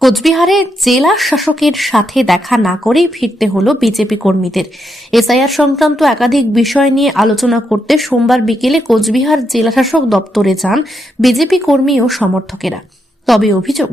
কোচবিহারে জেলা শাসকের সাথে দেখা না করেই ফিরতে হলো বিজেপি কর্মীদের। এসআইআর সংক্রান্ত একাধিক বিষয় নিয়ে আলোচনা করতে সোমবার বিকেলে কোচবিহার জেলা শাসক দপ্তরে যান বিজেপি কর্মী ও সমর্থকেরা। তবে অভিযোগ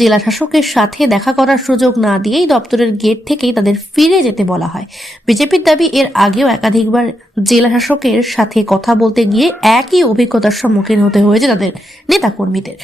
জেলা শাসকের সাথে দেখা করার সুযোগ না দিয়েই দপ্তরের গেট থেকেই তাদের ফিরে যেতে বলা হয়। বিজেপির দাবি এর আগেও একাধিকবার জেলা শাসকের সাথে কথা বলতে গিয়ে একই অভিজ্ঞতার সম্মুখীন হতে হয়েছে তাদের নেতাকর্মীদের।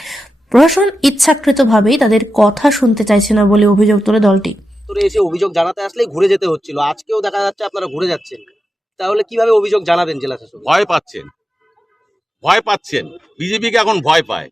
প্রশাসন ইচ্ছাকৃতভাবেই তাদের কথা শুনতে চাইছে না বলে অভিযোগ তোলে দলটি। তোরে এসে অভিযোগ জানাতে আসলেই ঘুরে যেতে হচ্ছিল। আজকেও দেখা যাচ্ছে আপনারা ঘুরে যাচ্ছেন। তাহলে কীভাবে অভিযোগ জানাবেন জেলা শাসক ভয় পাচ্ছেন। ভয় পাচ্ছেন। বিজেপিকে এখন ভয় পায়।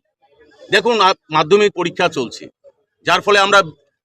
দেখুন মাধ্যমিক পরীক্ষা চলছে। যার ফলে আমরা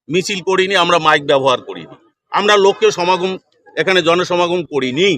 মিছিল করিনি, আমরা মাইক ব্যবহার করিনি। আমরা লোককে সমাগম, এখানে জনসমাগম করিনি।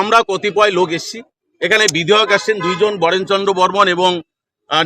আমরা কতিপয় লোক এসছি। এখানে বিধায়ক আসছেন, দুইজন বরেনচন্দ্র বর্মন এবং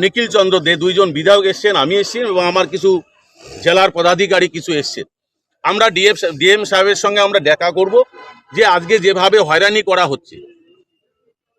নিখিল চন্দ্র দে, দুইজন বিধায়ক এসছেন, আমি এসছি এবং আমার কিছু জেলার পদাধিকারী কিছু এসছেন। আমরা ডিএফ, ডিএম সাহেবের সঙ্গে আমরা দেখা করব যে আজকে যেভাবে হয়রানি করা হচ্ছে।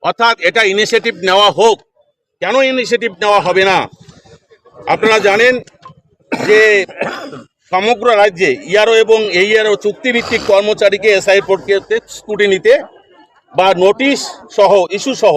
অর্থাৎ এটা ইনিশিয়েটিভ নেওয়া হোক। কেন ইনিশিয়েটিভ নেওয়া হবে না? আপনারা জানেন যে সমগ্র রাজ্যে ইয়ারও এবং এই ইয়ারও চুক্তিভিত্তিক কর্মচারীকে এসআই প্রক্রিয়াতে স্কুটিনিতে বা নোটিশ সহ, ইস্যু সহ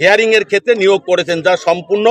হিয়ারিংয়ের ক্ষেত্রে নিয়োগ করেছেন, যা সম্পূর্ণ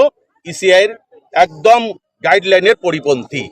ইসিআইয়ের একদম গাইডলাইনের পরিপন্থী।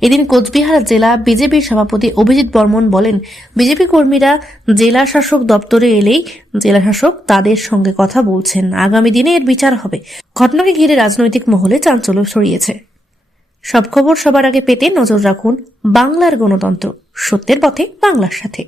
এদিন কোচবিহার জেলা বিজেপির সভাপতি অভিজিৎ বর্মন বলেন, বিজেপি কর্মীরা জেলা শাসক দপ্তরে এলেই জেলা শাসক তাদের সঙ্গে কথা বলছেন। আগামী দিনে এর বিচার হবে। ঘটনাকে ঘিরে রাজনৈতিক মহলে চাঞ্চল্য ছড়িয়েছে। সব খবর সবার আগে পেতে নজর রাখুন বাংলার গণতন্ত্র। সত্যের পথে বাংলার সাথে।